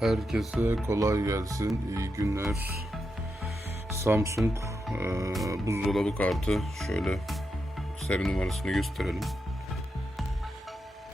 Herkese kolay gelsin, iyi günler. Samsung e, buzdolabı kartı. Şöyle seri numarasını gösterelim.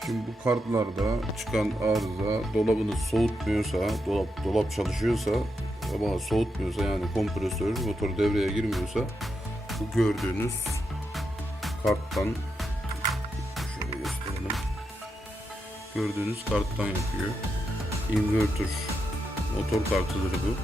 Şimdi bu kartlarda çıkan arıza dolabını soğutmuyorsa, dolap dolap çalışıyorsa ama soğutmuyorsa yani kompresör motor devreye girmiyorsa bu gördüğünüz karttan şöyle gösterelim. Gördüğünüz karttan yapıyor. Inverter motor kartıdır bu.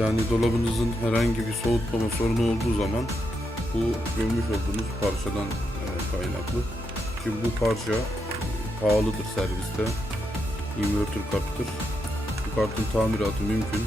Yani dolabınızın herhangi bir soğutmama sorunu olduğu zaman bu görmüş olduğunuz parçadan e, kaynaklı. Çünkü bu parça e, pahalıdır serviste. Inverter karttır. Bu kartın tamiratı mümkün.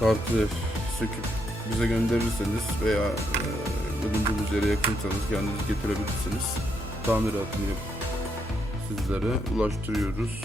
Kartı söküp bize gönderirseniz veya e, bulunduğunuz yere yakınsanız kendiniz getirebilirsiniz. Tamiratını yapıp sizlere ulaştırıyoruz.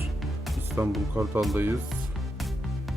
İstanbul Kartal'dayız.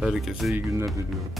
Herkese iyi günler diliyorum.